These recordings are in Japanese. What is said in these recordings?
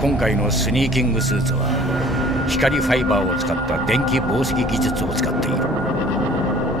今回のスニーキングスーツは光ファイバーを使った電気紡績技術を使っている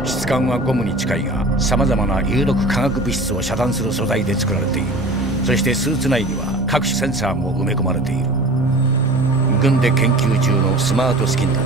質感はゴムに近いがさまざまな有毒化学物質を遮断する素材で作られている。そしてスーツ内には各種センサーも埋め込まれている。軍で研究中のスマートスキンだ。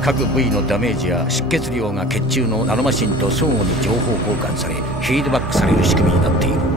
各部位のダメージや出血量が血中のナノマシンと相互に情報交換されフィードバックされる仕組みになっている。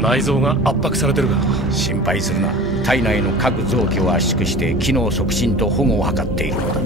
内臓が圧迫されてるが。心配するな。体内の各臓器を圧縮して機能促進と保護を図っているのだ。フ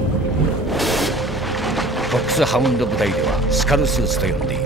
ォックスハウンド部隊ではスカルスーツと呼んでいる。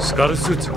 スカルスーツ？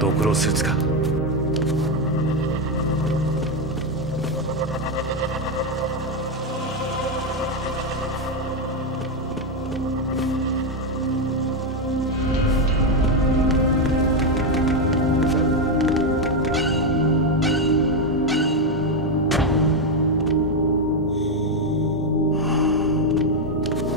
ドクロスーツか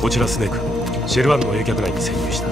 こちらスネークシェルワンの冷却内に潜入した。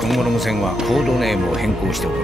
今後の無線はコードネームを変更して行う。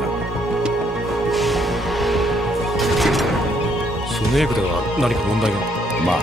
スネークでは何か問題が？まあ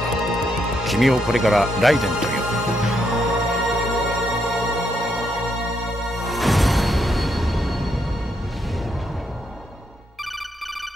君をこれからライデンと呼ぶ。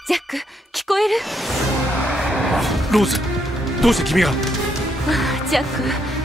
ジャック聞こえる？ローズどうして君が？ああジャック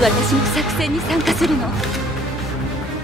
私も作戦に参加するの。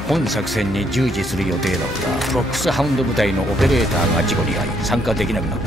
本作戦に従事する予定だったフォックスハウンド部隊のオペレーターが事故に遭い参加できなくなった。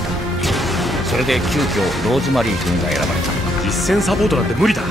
それで急遽ローズマリー君が選ばれた。実戦サポートなんて無理だ。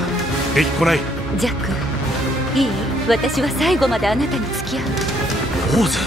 できっこない。ジャックいい？私は最後まであなたに付き合う。ローズ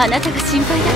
あなたが心配だか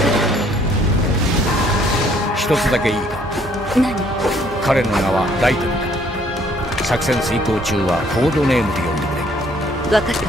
一つだけいいか？ら何？彼の名はライデンだ作戦遂行中はコードネームで呼んでくれ。分かった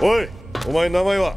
わ。おいお前名前は？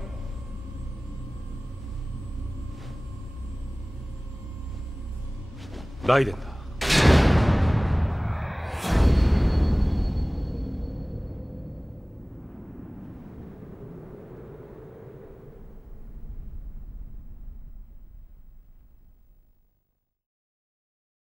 ライデンだ